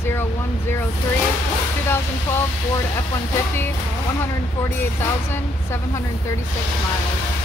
2012 Ford F-150, 148,736 miles.